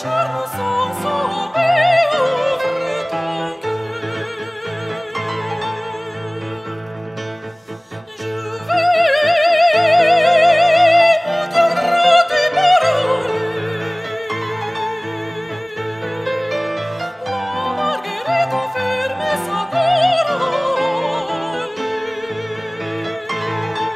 giorno solo.